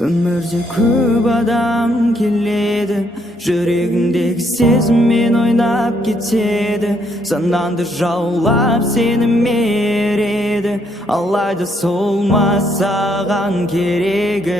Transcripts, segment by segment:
өмірде көп адам келеді жүрегіңдегі сезіммен ойнап кетеді санаңды жаулап сені мереді алайда сол саған керегі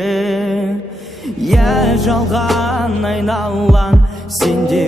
иә жалған айналан сенде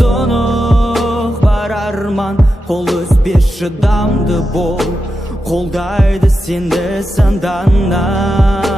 тұнық бар арман қол үзбе шыдамды бол қолдайды сенді санданнан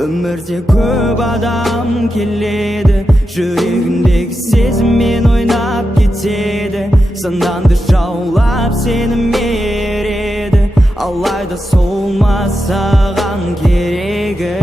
өмірде көп адам келеді жүрегіндегі сезіммен ойнап кетеді. Санаңды жаулап сені мереді алайда сол саған керегі.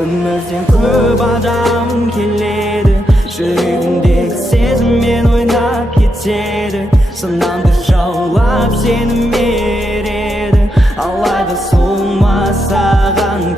Өмірден көп адам келеді жүрегіндегі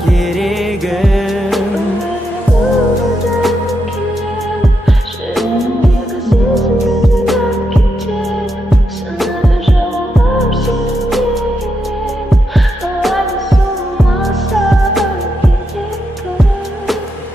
саған керегі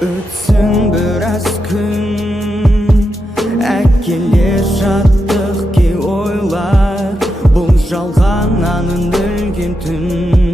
өтсін біраз күн әкелер жаттықке ойлар. Бұл жалғаннан үнділген түн.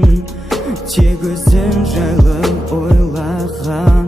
Өзің жайлы ойлаған.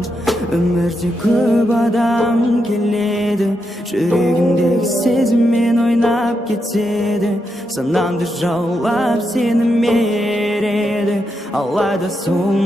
Өмірде көп адам келеді. Жүрегіндегі сезіммен ойнап кетеді. Санаңды жаулап сені мереді. Алайда сол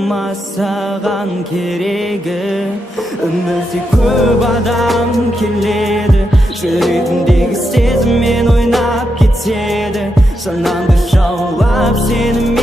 саған керегі. Өмірде көп адам келеді. Жүрегіндегі сезіммен ойнап кетеді. Санаңды жаулап сені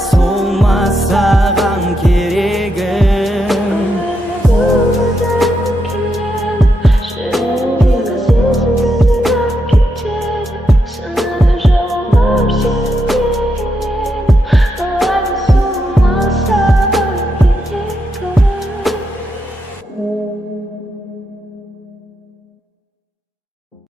soğumasa